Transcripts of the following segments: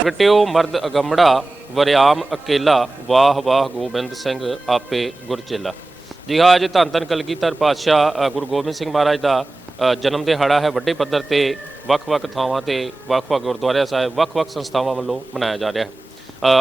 ਪ੍ਰਗਟਿਓ ਮਰਦ ਅਗੰਮੜਾ, ਵਰਿਆਮ ਅਕੇਲਾ, ਵਾਹ ਵਾਹ ਗੋਬਿੰਦ ਸਿੰਘ ਆਪੇ ਗੁਰਚੇਲਾ ਜੀ ਹਾਂ, ਅੱਜ ਧੰਨ ਧੰਨ ਕਲਗੀਧਰ ਪਾਤਸ਼ਾਹ ਗੁਰੂ ਗੋਬਿੰਦ ਸਿੰਘ ਮਹਾਰਾਜ ਦਾ ਜਨਮ ਦਿਹਾੜਾ ਹੈ। ਵੱਡੇ ਪੱਧਰ ਤੇ ਵੱਖ-ਵੱਖ ਥਾਵਾਂ ਤੇ ਵੱਖ-ਵੱਖ ਗੁਰਦੁਆਰਿਆਂ ਸਾਹਿਬ ਵੱਖ-ਵੱਖ ਸੰਸਥਾਵਾਂ ਵੱਲੋਂ ਮਨਾਇਆ ਜਾ ਰਿਹਾ ਹੈ।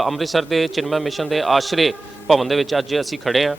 ਅੰਮ੍ਰਿਤਸਰ ਦੇ ਚਿਨਮੈ ਮਿਸ਼ਨ ਦੇ ਆਸ਼ਰੇ ਭਵਨ ਦੇ ਵਿੱਚ ਅੱਜ ਅਸੀਂ ਖੜੇ ਹਾਂ।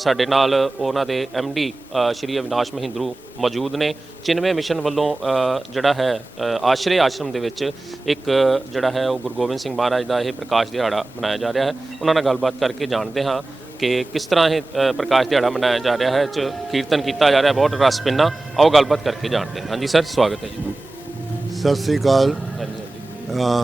ਸਾਡੇ ਨਾਲ ਉਹਨਾਂ ਦੇ ਡੀ ਸ਼੍ਰੀ ਅਵਿਨਾਸ਼ ਮਹਿੰਦਰੂ ਮੌਜੂਦ ਨੇ। ਚਿਨਮੇ ਮਿਸ਼ਨ ਵੱਲੋਂ ਜਿਹੜਾ ਹੈ ਆਸ਼ਰੇ ਆਸ਼ਰਮ ਦੇ ਵਿੱਚ ਇੱਕ ਜਿਹੜਾ ਹੈ ਉਹ ਗੁਰੂ ਗੋਬਿੰਦ ਸਿੰਘ ਮਹਾਰਾਜ ਦਾ ਇਹ ਪ੍ਰਕਾਸ਼ ਦਿਹਾੜਾ ਮਨਾਇਆ ਜਾ ਰਿਹਾ ਹੈ। ਉਹਨਾਂ ਨਾਲ ਗੱਲਬਾਤ ਕਰਕੇ ਜਾਣਦੇ ਹਾਂ ਕਿ ਕਿਸ ਤਰ੍ਹਾਂ ਇਹ ਪ੍ਰਕਾਸ਼ ਦਿਹਾੜਾ ਮਨਾਇਆ ਜਾ ਰਿਹਾ ਹੈ 'ਚ ਕੀਰਤਨ ਕੀਤਾ ਜਾ ਰਿਹਾ ਬਹੁਤ ਰਸ ਪਿੰਨਾ। ਆਓ ਗੱਲਬਾਤ ਕਰਕੇ ਜਾਣਦੇ ਹਾਂ। ਹਾਂਜੀ ਸਰ ਸਵਾਗਤ ਹੈ ਜੀ। ਸਤਿ ਸ੍ਰੀ ਅਕਾਲ।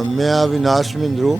ਮੈਂ ਅਵਿਨਾਸ਼ ਮਿੰਦਰੂ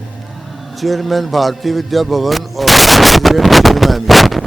ਚੇਅਰਮੈਨ ਭਾਰਤੀ ਵਿਦਿਆ ਭਵਨ ਔਰ ਪ੍ਰੈਜ਼ੀਡੈਂਟ ਚੇਅਰਮੈਨ।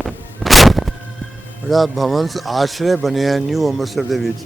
ਜਿਹੜਾ ਭਵਨ ਆਸ਼ਰੇ ਬਣਿਆ ਨਿਊ ਅੰਮ੍ਰਿਤਸਰ ਦੇ ਵਿੱਚ।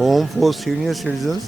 Home for senior citizens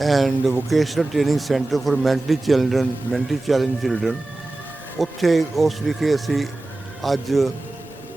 and vocational training centre for mentally children mentally challenge children ਉੱਥੇ ਉਸ ਵਿਖੇ ਅਸੀਂ ਅੱਜ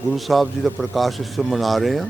ਗੁਰੂ ਸਾਹਿਬ ਜੀ ਦਾ ਪ੍ਰਕਾਸ਼ ਉਤਸਵ ਮਨਾ ਰਹੇ ਹਾਂ।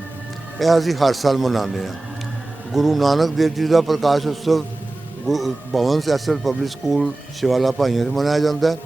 ਇਹ ਅਸੀਂ ਹਰ ਸਾਲ ਮਨਾਉਂਦੇ ਹਾਂ। ਗੁਰੂ ਨਾਨਕ ਦੇਵ ਜੀ ਦਾ ਪ੍ਰਕਾਸ਼ ਉਤਸਵ ਗੁਰੂ- ਭਵਨ SL public school Shivala Bhaiyan 'ਚ ਮਨਾਇਆ ਜਾਂਦਾ ਹੈ।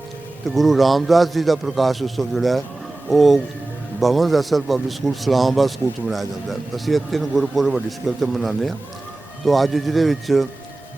ਤੇ ਗੁਰੂ ਰਾਮਦਾਸ ਜੀ ਦਾ ਪ੍ਰਕਾਸ਼ ਉਤਸਵ ਜਿਹੜਾ ਹੈ, ਉਹ Bhavan SL public school Salamabad school 'ਚ ਮਨਾਇਆ ਜਾਂਦਾ ਹੈ। ਅਸੀਂ ਇਹ ਤਿੰਨ ਗੁਰਪੁਰਬ ਵੱਡੀ ਸਕੇਲ ਤੇ ਮਨਾਉਂਦੇ ਹਾਂ। ਤੋਂ ਅੱਜ ਜਿਹਦੇ ਵਿੱਚ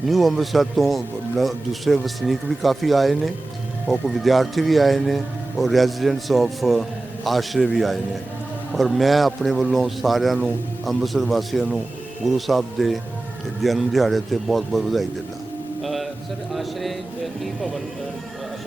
ਨਿਊ ਅੰਮ੍ਰਿਤਸਰ ਤੋਂ ਲ- ਦੂਸਰੇ ਵਸਨੀਕ ਵੀ ਕਾਫੀ ਆਏ ਨੇ, ਔਰ ਕੋਈ ਵਿਦਿਆਰਥੀ ਵੀ ਆਏ ਨੇ, ਔਰ ਰੈਜ਼ੀਡੈਂਟਸ ਆਫ ਆਸ਼ਰੇ ਵੀ ਆਏ ਨੇ। ਔਰ ਮੈਂ ਆਪਣੇ ਵੱਲੋਂ ਸਾਰਿਆਂ ਨੂੰ, ਅੰਮ੍ਰਿਤਸਰ ਵਾਸੀਆਂ ਨੂੰ ਗੁਰੂ ਸਾਹਿਬ ਦੇ ਜਨਮ ਦਿਹਾੜੇ ਤੇ ਬਹੁਤ ਬਹੁਤ ਵਧਾਈ ਦਿੰਦਾ। ਸਰ, ਆਸ਼ਰੇ ਕੀ ਭਵਨ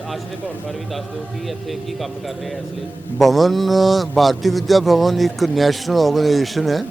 ਆਸ਼ਰੇ ਭਵਨ ਬਾਰੇ ਵੀ ਦੱਸ ਦਿਓ ਕਿ ਇੱਥੇ ਕੀ ਕੰਮ ਕਰ ਰਹੇ ਆ ਇਸ ਲਈ। ਭਵਨ, ਭਾਰਤੀ ਵਿਦਿਆ ਭਵਨ ਇੱਕ ਨੈਸ਼ਨਲ ਆਰਗੇਨਾਈਜੇਸ਼ਨ ਹੈ,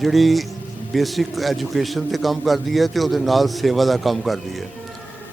ਜਿਹੜੀ ਬੇਸਿਕ ਐਜੂਕੇਸ਼ਨ ਤੇ ਕੰਮ ਕਰਦੀ ਹੈ ਤੇ ਉਹਦੇ ਨਾਲ ਸੇਵਾ ਦਾ ਕੰਮ ਕਰਦੀ ਹੈ।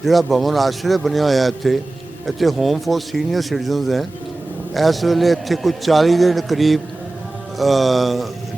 ਜਿਹੜਾ ਭਵਨ ਆਸ਼ਰੇ ਬਣਿਆ ਹੋਇਆ ਇੱਥੇ ਇੱਥੇ ਹੋਮ ਫॉर ਸੀਨੀਅਰ ਸਿਟੀਜ਼ਨਸ ਹੈ। ਇਸ ਵੇਲੇ ਇੱਥੇ ਕੋਈ 40 ਦੇ ਕਰੀਬ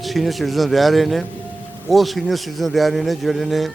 ਸੀਨੀਅਰ ਸਿਟੀਜ਼ਨ ਰਹਿ ਰਹੇ ਨੇ। ਉਹ ਸੀਨੀਅਰ ਸਿਟੀਜ਼ਨ ਰਹਿ ਰਹੇ ਨੇ, ਜਿਹੜੇ ਨੇ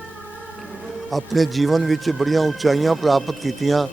ਆਪਣੇ ਜੀਵਨ ਵਿੱਚ ਬੜੀਆਂ ਉਚਾਈਆਂ ਪ੍ਰਾਪਤ ਕੀਤੀਆਂ।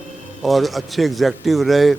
ਔਰ ਅੱਛੇ ਐਗਜ਼ੈਕਟਿਵ ਰਹੇ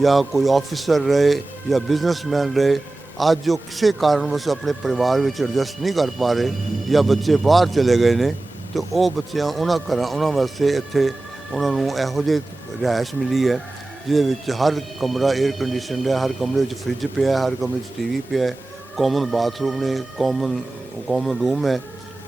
ਜਾਂ ਕੋਈ ਆਫੀਸਰ ਰਹੇ ਜਾਂ ਬਿਜ਼ਨਸਮੈਨ ਰਹੇ ਅੱਜ ਜੋ ਕਿਸੇ ਕਾਰਨਵਸ਼ ਆਪਣੇ ਪਰਿਵਾਰ ਵਿੱਚ ਐਡਜਸਟ ਨਹੀਂ ਕਰ ਪਾ ਰਹੇ ਜਾਂ ਬੱਚੇ ਬਾਹਰ ਚਲੇ ਗਏ ਨੇ ਤੇ ਉਹ ਬੱਚਿਆਂ ਉਹਨਾਂ ਘਰਾਂ ਉਹਨਾਂ ਵਾਸਤੇ ਇੱਥੇ ਉਹਨਾਂ ਨੂੰ ਇਹੋ ਜਿਹੇ ਰਿਹਾਇਸ਼ ਮਿਲੀ ਹੈ ਜਿਹਦੇ ਵਿੱਚ ਹਰ ਕਮਰਾ 에ਅਰ ਕੰਡੀਸ਼ਨਡ ਹੈ ਹਰ ਕਮਰੇ ਵਿੱਚ ਫ੍ਰਿਜ ਪਿਆ ਹੈ ਹਰ ਕਮਰੇ ਵਿੱਚ ਟੀਵੀ ਪਿਆ ਹੈ ਕਾਮਨ ਬਾਥਰੂਮ ਨੇ ਕਾਮਨ ਕਾਮਨ ਰੂਮ ਹੈ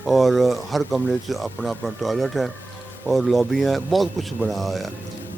ਔਰ ਹਰ ਕਮਰੇ 'ਚ ਆਪਣਾ ਆਪਣਾ ਟਾਇਲਟ ਹੈ ਔਰ ਲੌਬੀਆਂ ਹੈ ਬਹੁਤ ਕੁਝ ਬਣਾਇਆ ਹੋਇਆ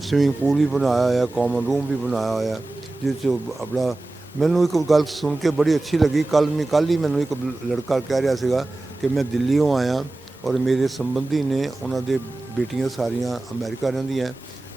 ਸਵਿਮਿੰਗ ਪੂਲ ਵੀ ਬਣਾਇਆ ਹੋਇਆ ਕਾਮਨ ਰੂਮ ਵੀ ਬਣਾਇਆ ਹੋਇਆ, ਜਿਸ 'ਚ ਆਪਣਾ, ਮੈਨੂੰ ਇੱਕ ਗੱਲ ਸੁਣ ਕੇ ਬੜੀ ਅੱਛੀ ਲੱਗੀ। ਕੱਲ ਮੈਂ ਕੱਲ ਹੀ ਮੈਨੂੰ ਇੱਕ ਲੜਕਾ ਕਹਿ ਰਿਹਾ ਸੀਗਾ ਕਿ ਮੈਂ ਦਿੱਲੀੋਂ ਆਇਆ ਔਰ ਮੇਰੇ ਸੰਬੰਧੀ ਨੇ ਉਹਨਾਂ ਦੇ ਬੇਟੀਆਂ ਸਾਰੀਆਂ ਅਮਰੀਕਾ ਰਹਿੰਦੀਆਂ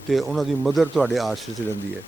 ਤੇ ਉਹਨਾਂ ਦੀ ਮਦਰ ਤੁਹਾਡੇ ਆਸ਼ਰਮ 'ਚ ਰਹਿੰਦੀ ਹੈ।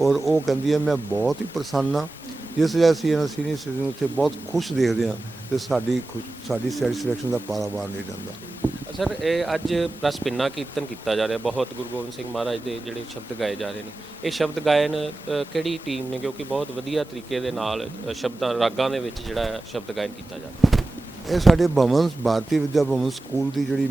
ਔਰ ਉਹ ਕਹਿੰਦੀ ਹੈ, ਮੈਂ ਬਹੁਤ ਹੀ ਪ੍ਰਸੰਨ ਹਾਂ। ਜਿਸ ਲਈ ਅਸੀਂ ਇਹਨਾਂ ਸੀਨੀਅਰ ਸਿਟੀਜ਼ਨ ਉੱਥੇ ਬਹੁਤ ਖੁਸ਼ ਦੇਖਦੇ ਹਾਂ ਤੇ ਸਾਡੀ ਖੁਸ਼- ਸਾਡੀ ਸੈਟੀਸਫੈਕਸ਼ਨ ਦਾ ਪਾਰਾਵਾਰ ਨਹੀਂ ਰਹਿੰਦਾ। ਸਰ ਇਹ ਅੱਜ ਰਸ ਪਿੰਨਾ ਕੀਰਤਨ ਕੀਤਾ ਜਾ ਰਿਹਾ ਬਹੁਤ ਗੁਰੂ ਗੋਬਿੰਦ ਸਿੰਘ ਮਹਾਰਾਜ ਦੇ ਜਿਹੜੇ ਸ਼ਬਦ ਗਾਏ ਜਾ ਰਹੇ ਨੇ ਇਹ ਸ਼ਬਦ ਗਾਇਨ ਅ, ਕਿਹੜੀ ਟੀਮ ਨੇ ਕਿਉਂਕਿ ਬਹੁਤ ਵਧੀਆ ਤਰੀਕੇ ਦੇ ਨਾਲ ਅ, ਸ਼ਬਦਾਂ ਰਾਗਾਂ ਦੇ ਵਿੱਚ ਜਿਹੜਾ ਹੈ ਸ਼ਬਦ ਗਾਇਨ ਕੀਤਾ ਜਾ ਰਿਹਾ ਇਹ ਸਾਡੇ ਭਵਨ ਭਾਰਤੀ ਵਿਦਿਆ ਭਵਨ ਸਕੂਲ ਦੀ ਜਿਹੜੀ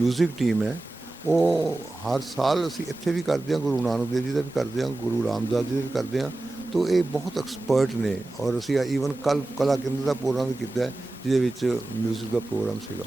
뮤직 ਟੀਮ ਹੈ ਉਹ ਹਰ ਸਾਲ ਅਸੀਂ ਇੱਥੇ ਵੀ ਕਰਦੇ ਹਾਂ ਗੁਰੂ ਨਾਨਕ ਦੇਵ ਜੀ ਦਾ ਵੀ ਕਰਦੇ ਹਾਂ ਗੁਰੂ ਰਾਮਦਾਸ ਜੀ ਦਾ ਵੀ ਕਰਦੇ ਹਾਂ ਤੋਂ ਇਹ ਬਹੁਤ ਐਕਸਪਰਟ ਨੇ ਔਰ ਅਸੀਂ ਈਵਨ ਕੱਲ ਕਲਾ ਕੇਂਦਰ ਦਾ ਪ੍ਰੋਗਰਾਮ ਵੀ ਕੀਤਾ ਹੈ ਜਿਹਦੇ ਵਿੱਚ 뮤직 ਦਾ ਪ੍ਰੋਗਰਾਮ ਸੀਗਾ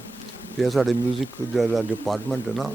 ਤੇ ਇਹ ਸਾਡੇ 뮤직 ਜਿਹੜਾ ਡਿਪਾਰਟਮੈਂਟ ਹੈ ਨਾ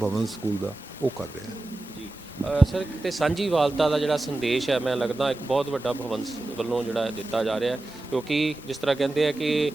ਭਵਨ ਸਕੂਲ ਦਾ ਉਹ ਕਰ ਰਿਹਾ ਹੈ। ਸਰ ਤੇ ਸਾਂਝੀ ਵਾਲਤਾ ਦਾ ਜਿਹੜਾ ਸੰਦੇਸ਼ ਹੈ ਮੈਂ ਲੱਗਦਾ ਇੱਕ ਬਹੁਤ ਵੱਡਾ ਭਵਨ ਵੱਲੋਂ ਜਿਹੜਾ ਦਿੱਤਾ ਜਾ ਰਿਹਾ ਹੈ। ਕਿਉਂਕਿ ਜਿਸ ਤਰ੍ਹਾਂ ਕਹਿੰਦੇ ਆ ਕਿ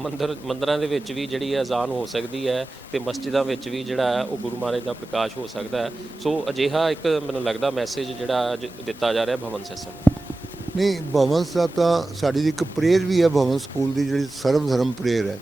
ਮੰਦਰ ਮੰਦਰਾਂ ਦੇ ਵਿੱਚ ਵੀ ਜਿਹੜੀ ਹੈ ਅਜ਼ਾਨ ਹੋ ਸਕਦੀ ਹੈ ਤੇ ਮਸਜਿਦਾਂ ਵਿੱਚ ਵੀ ਜਿਹੜਾ ਹੈ ਉਹ ਗੁਰੂ ਮਹਾਰਾਜ ਦਾ ਪ੍ਰਕਾਸ਼ ਹੋ ਸਕਦਾ ਹੈ। ਸੋ ਅਜਿਹਾ ਇੱਕ ਮੈਨੂੰ ਲੱਗਦਾ ਮੈਸੇਜ ਜਿਹੜਾ ਅੱਜ ਦਿੱਤਾ ਜਾ ਰਿਹਾ ਭਵਨ ਸੈਸਨ ਨਹੀਂ ਭਵਨ ਦਾ ਤਾਂ ਸਾਡੀ ਇੱਕ ਪ੍ਰੇਅਰ ਵੀ ਹੈ ਭਵਨ ਸਕੂਲ ਦੀ ਜਿਹੜੀ ਸਰਵ ਧਰਮ ਪ੍ਰੇਅਰ ਹੈ।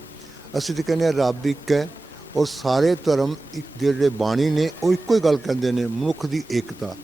ਅਸੀਂ ਤਾਂ ਕਹਿੰਦੇ ਹਾਂ ਰੱਬ ਇੱਕ ਹੈ ਔਰ ਸਾਰੇ ਧਰਮ ਇੱਕ ਜਿਹੜੇ ਬਾਣੀ ਨੇ ਉਹ ਇੱਕੋ ਹੀ ਗੱਲ ਕਹਿੰਦੇ ਨੇ, ਮਨੁੱਖ ਦੀ ਏਕਤਾ।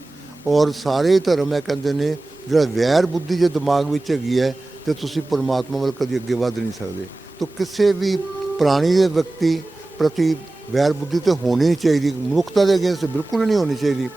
ਔਰ ਸਾਰੇ ਧਰਮ ਇਹ ਕਹਿੰਦੇ ਨੇ, ਜਿਹੜਾ ਵੈਰ ਬੁੱਧੀ ਜੇ ਦਿਮਾਗ ਵਿੱਚ ਹੈਗੀ ਹੈ, ਤੇ ਤੁਸੀਂ ਪਰਮਾਤਮਾ ਵੱਲ ਕਦੀ ਅੱਗੇ ਵਧ ਨਹੀਂ ਸਕਦੇ। ਤਾਂ ਕਿਸੇ ਵੀ ਪ੍ਰਾਣੀ ਦੇ ਵਿਅਕਤੀ ਪ੍ਰਤੀ ਵੈਰ ਬੁੱਧੀ ਤੇ ਹੋਣੀ ਚਾਹੀਦੀ, ਮਨੁੱਖਤਾ ਦੇ ਅਗੇਂਸਟ ਬਿਲਕੁਲ ਨਹੀਂ ਹੋਣੀ ਚਾਹੀਦੀ।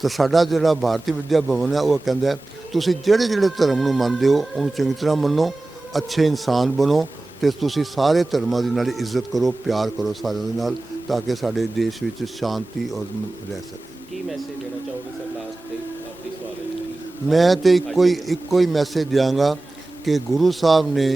ਤਾਂ ਸਾਡਾ ਜਿਹੜਾ ਭਾਰਤੀ ਵਿਦਿਆ ਭਵਨ ਹੈ, ਉਹ ਕਹਿੰਦਾ ਤੁਸੀਂ ਜਿਹੜੇ ਜਿਹੜੇ ਧਰਮ ਨੂੰ ਮੰਨਦੇ ਹੋ, ਉਹਨੂੰ ਚੰਗੀ ਤਰ੍ਹਾਂ ਮੰਨੋ, ਅੱਛੇ ਇਨਸਾਨ ਬਣੋ ਤੇ ਤੁਸੀਂ ਸਾਰੇ ਧਰਮਾਂ ਦੀ ਨਾਲ ਇੱਜ਼ਤ ਕਰੋ ਪਿਆਰ ਕਰੋ ਸਾਰਿਆਂ ਦੇ ਨਾਲ ਤਾਂ ਕਿ ਸਾਡੇ ਦੇਸ਼ ਵਿੱਚ ਸ਼ਾਂਤੀ ਔਰ ਰਹਿ ਸਕੇ। ਕੀ ਮੈਸੇਜ ਦੇਣਾ ਚਾਹੋਗੇ ਸਰ ਲਾਸਟ ਤੇ ਆਖਰੀ ਸਵਾਲ ਹੈ ਮੈਂ ਤੇ ਇੱਕੋ ਹੀ ਇੱਕੋ ਹੀ ਮੈਸੇਜ ਦਿਆਂਗਾ ਕਿ ਗੁਰੂ ਸਾਹਿਬ ਨੇ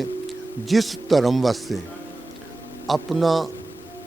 ਜਿਸ ਧਰਮ ਵਾਸਤੇ ਆਪਣਾ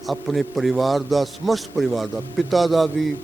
ਆਪਣੇ ਪਰਿਵਾਰ ਦਾ ਸਮਸਤ ਪਰਿਵਾਰ ਦਾ ਪਿਤਾ ਦਾ ਵੀ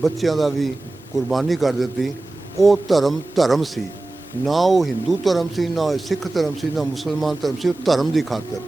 ਬੱਚਿਆਂ ਦਾ ਵੀ ਕੁਰਬਾਨੀ ਕਰ ਦਿੱਤੀ ਉਹ ਧਰਮ ਧਰਮ ਸੀ। ਨਾ ਉਹ ਹਿੰਦੂ ਧਰਮ ਸੀ, ਨਾ ਉਹ ਸਿੱਖ ਧਰਮ ਸੀ, ਨਾ ਮੁਸਲਮਾਨ ਧਰਮ ਸੀ, ਉਹ ਧਰਮ ਦੀ ਖਾਤਰ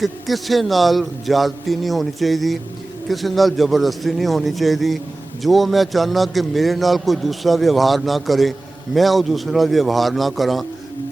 ਕਿ ਕਿਸੇ ਨਾਲ ਜਾਤੀ ਨਹੀਂ ਹੋਣੀ ਚਾਹੀਦੀ, ਕਿਸੇ ਨਾਲ ਜ਼ਬਰਦਸਤੀ ਨਹੀਂ ਹੋਣੀ ਚਾਹੀਦੀ। ਜੋ ਮੈਂ ਚਾਹੁੰਦਾ ਕਿ ਮੇਰੇ ਨਾਲ ਕੋਈ ਦੂਸਰਾ ਵਿਵਹਾਰ ਨਾ ਕਰੇ, ਮੈਂ ਉਹ ਦੂਸਰੇ ਨਾਲ ਵਿਵਹਾਰ ਨਾ ਕਰਾਂ,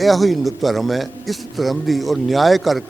ਇਹੋ ਹੀ ਧਰਮ ਹੈ। ਇਸ ਧਰਮ ਦੀ ਔਰ ਨਿਆਂ ਕਰ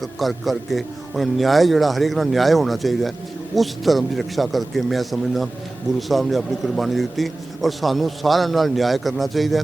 ਕਰਕੇ ਉਹਨਾਂ ਨਿਆਂ ਜਿਹੜਾ ਹਰੇਕ ਨਾਲ ਨਿਆਂ ਹੋਣਾ ਚਾਹੀਦਾ ਉਸ ਧਰਮ ਦੀ ਰੱਖਿਆ ਕਰਕੇ ਮੈਂ ਸਮਝਦਾ ਗੁਰੂ ਸਾਹਿਬ ਨੇ ਆਪਣੀ ਕੁਰਬਾਨੀ ਦਿੱਤੀ ਔਰ ਸਾਨੂੰ ਸਾਰਿਆਂ ਨਾਲ ਨਿਆਂ ਕਰਨਾ ਚਾਹੀਦਾ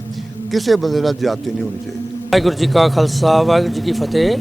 ਕਿਸੇ ਬੰਦੇ ਨਾਲ ਜਾਤੀ ਨਹੀਂ ਹੋਣੀ ਚਾਹੀਦੀ। ਵਾਹਿਗੁਰੂ ਜੀ ਕਾ ਖਾਲਸਾ, ਵਾਹਿਗੁਰੂ ਜੀ ਕੀ ਫਤਿਹ।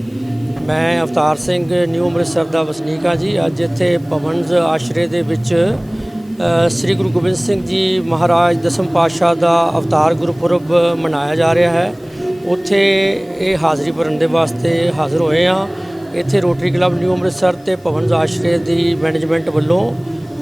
ਮੈਂ ਅਵਤਾਰ ਸਿੰਘ, ਨਿਊ ਅੰਮ੍ਰਿਤਸਰ ਦਾ ਵਸਨੀਕ ਹਾਂ ਜੀ। ਅੱਜ ਇੱਥੇ ਭਵਨਜ ਆਸ਼ਰੇ ਦੇ ਵਿੱਚ ਸ੍ਰੀ ਗੁਰੂ ਗੋਬਿੰਦ ਸਿੰਘ ਜੀ ਮਹਾਰਾਜ ਦਸਮ ਪਾਤਸ਼ਾਹ ਦਾ ਅਵਤਾਰ ਗੁਰਪੁਰਬ ਮਨਾਇਆ ਜਾ ਰਿਹਾ ਹੈ। ਉੱਥੇ ਇਹ ਹਾਜ਼ਰੀ ਭਰਨ ਦੇ ਵਾਸਤੇ ਹਾਜ਼ਰ ਹੋਏ ਆ ਇੱਥੇ ਰੋਟਰੀ ਕਲੱਬ ਨਿਊ ਅੰਮ੍ਰਿਤਸਰ ਤੇ ਭਵਨਜ ਆਸ਼ਰੇ ਦੀ ਮੈਨੇਜਮੈਂਟ ਵੱਲੋਂ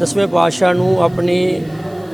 ਦਸਵੇਂ ਪਾਤਸ਼ਾਹ ਨੂੰ ਆਪਣੀ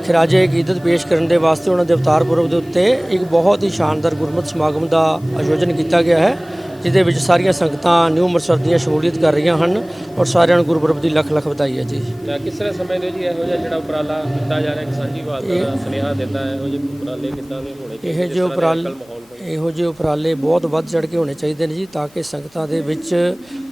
ਖਿਰਾਜੇ ਅਕੀਦਤ ਪੇਸ਼ ਕਰਨ ਦੇ ਵਾਸਤੇ ਉਹਨਾਂ ਦੇ ਅਵਤਾਰ ਪੁਰਬ ਦੇ ਉੱਤੇ ਇੱਕ ਬਹੁਤ ਹੀ ਸ਼ਾਨਦਾਰ ਗੁਰਮਤਿ ਸਮਾਗਮ ਦਾ ਆਯੋਜਨ ਕੀਤਾ ਗਿਆ ਹੈ ਜਿਹਦੇ ਵਿੱਚ ਸਾਰੀਆਂ ਸੰਗਤਾਂ ਨਿਊ ਅੰਮ੍ਰਿਤਸਰ ਦੀਆਂ ਸ਼ਮੂਲੀਅਤ ਕਰ ਰਹੀਆਂ ਹਨ ਔਰ ਸਾਰਿਆਂ ਨੂੰ ਗੁਰਪੁਰਬ ਦੀ ਲੱਖ ਲੱਖ ਵਧਾਈ ਹੈ ਜੀ। ਕਿਸ ਤਰ੍ਹਾਂ ਸਮਝਦੇ ਜੀ ਇਹੋ ਜਿਹਾ ਜਿਹੜਾ ਉਪਰਾਲਾ ਕੀਤਾ ਜਾ ਰਿਹਾ ਕਿ ਸਾਂਝੀ ਵਾਲਤਾ ਦਾ ਸੁਨੇਹਾ ਦਿੰਦਾ ਹੈ ਇਹੋ ਜਿਹੇ ਉਪਰਾਲੇ ਕਿੱਦਾਂ ਦੇ ਹੋਣੇ ਚਾਹੀਦੇ ਇਹ ਜਿਸ ਜੋ ਤਰ੍ਹਾਂ ਦਾ ਉਪਰਾਲੇ ਇਹੋ ਜਿਹੇ ਉਪਰਾਲੇ ਬਹੁਤ ਵੱਧ ਚੜ ਕੇ ਹੋਣੇ ਚਾਹੀਦੇ ਨੇ ਜੀ ਤਾਂ ਕਿ ਸੰਗਤਾਂ ਦੇ ਵਿੱਚ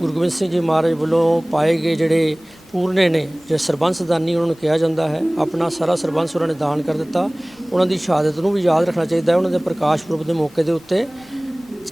ਗੁਰੂ ਗੋਬਿੰਦ ਸਿੰਘ ਜੀ ਮਹਾਰਾਜ ਵੱਲੋਂ ਪਾਏ ਗਏ ਜਿਹੜੇ ਪੂਰਨੇ ਨੇ, ਜੇ ਸਰਬੰਸਦਾਨੀ ਉਹਨਾਂ ਨੂੰ ਕਿਹਾ ਜਾਂਦਾ ਹੈ, ਆਪਣਾ ਸਾਰਾ ਸਰਬੰਸ ਉਹਨਾਂ ਨੇ ਦਾਨ ਕਰ ਦਿੱਤਾ। ਉਹਨਾਂ ਦੀ ਸ਼ਹਾਦਤ ਨੂੰ ਵੀ ਯਾਦ ਰੱਖਣਾ ਚਾਹੀਦਾ ਹੈ, ਉਹਨਾਂ ਦੇ ਪ੍ਰਕਾਸ਼ ਪੁਰਬ ਦੇ ਮੌਕੇ ਦੇ ਉੱਤੇ,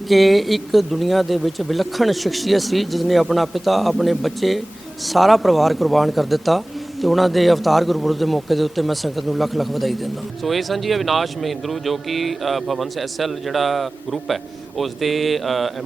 ਕਿ ਇੱਕ ਦੁਨੀਆ ਦੇ ਵਿੱਚ ਵਿਲੱਖਣ ਸ਼ਖਸੀਅਤ ਸੀ ਜਿਸ ਨੇ ਆਪਣਾ ਪਿਤਾ, ਆਪਣੇ ਬੱਚੇ ਸਾਰਾ ਪਰਿਵਾਰ ਕੁਰਬਾਨ ਕਰ ਦਿੱਤਾ। ਤੇ ਉਹਨਾਂ ਦੇ ਅਵਤਾਰ ਗੁਰਪੁਰਬ ਦੇ ਮੌਕੇ ਦੇ ਉੱਤੇ ਮੈਂ ਸੰਗਤ ਨੂੰ ਲੱਖ ਲੱਖ ਵਧਾਈ ਦਿੰਦਾ। ਸੋ ਇਹ ਸਨ ਅਵਿਨਾਸ਼ ਮਹਿੰਦਰੂ ਜੋ ਕਿ ਅ, ਭਵਨ ਐਸਐਲ ਜਿਹੜਾ ਗਰੁੱਪ ਹੈ ਉਸ ਦੇ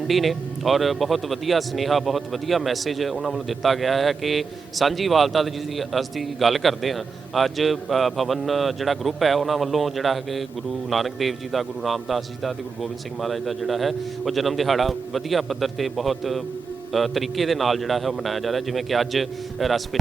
ਡੀ ਨੇ ਔਰ ਬਹੁਤ ਵਧੀਆ ਸੁਨੇਹਾ ਬਹੁਤ ਵਧੀਆ ਮੈਸੇਜ ਉਹਨਾਂ ਵੱਲੋਂ ਦਿੱਤਾ ਗਿਆ ਹੈ ਕਿ ਸਾਂਝੀ ਵਾਲਤਾ ਦੀ ਜਿਹਦੀ ਅਸੀਂ ਗੱਲ ਕਰਦੇ ਹਾਂ ਅੱਜ ਭਵਨ ਜਿਹੜਾ ਗਰੁੱਪ ਹੈ ਉਹਨਾਂ ਵੱਲੋਂ ਜਿਹੜਾ ਹੈ ਕਿ ਗੁਰੂ ਨਾਨਕ ਦੇਵ ਜੀ ਦਾ ਗੁਰੂ ਰਾਮਦਾਸ ਜੀ ਦਾ ਤੇ ਗੁਰੂ ਗੋਬਿੰਦ ਸਿੰਘ ਮਹਾਰਾਜ ਦਾ ਜਿਹੜਾ ਹੈ ਉਹ ਜਨਮ ਦਿਹਾੜਾ ਵਧੀਆ ਪੱਧਰ ਤੇ ਬਹੁਤ ਤਰੀਕੇ ਦੇ ਨਾਲ ਜਿਹੜਾ ਹੈ ਉਹ ਮਨਾਇਆ ਜਾ ਰਿਹਾ ਜਿਵੇਂ ਕਿ ਅੱਜ ਰਸ ਦੀ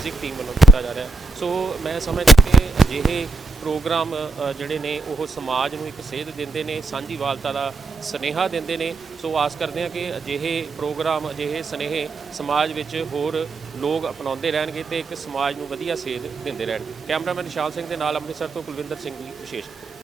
ਮਿਊਜ਼ਿਕ ਟੀਮ ਵੱਲੋਂ ਕੀਤਾ ਜਾ ਰਿਹਾ ਸੋ ਮੈਂ ਸਮਝਦਾ ਕਿ ਅਜਿਹੇ ਪ੍ਰੋਗਰਾਮ ਜਿਹੜੇ ਨੇ, ਉਹ ਸਮਾਜ ਨੂੰ ਇੱਕ ਸੇਧ ਦਿੰਦੇ ਨੇ ਸਾਂਝੀ ਵਾਲਤਾ ਦਾ ਸਨੇਹਾ ਦਿੰਦੇ ਨੇ। ਸੋ ਆਸ ਕਰਦੇ ਹਾਂ ਕਿ ਅਜਿਹੇ ਪ੍ਰੋਗਰਾਮ, ਅਜਿਹੇ ਸਨੇਹੇ ਸਮਾਜ ਵਿੱਚ ਹੋਰ ਲੋਕ ਅਪਣਾਉਂਦੇ ਰਹਿਣਗੇ ਤੇ ਇੱਕ ਸਮਾਜ ਨੂੰ ਵਧੀਆ ਸੇਧ ਦਿੰਦੇ ਰਹਿਣਗੇ। ਕੈਮਰਾਮੈਨ ਵਿਸ਼ਾਲ ਸਿੰਘ ਦੇ ਨਾਲ ਅੰਮ੍ਰਿਤਸਰ ਤੋਂ ਕੁਲਵਿੰਦਰ ਸਿੰਘ ਦੀ ਵਿਸ਼ੇਸ਼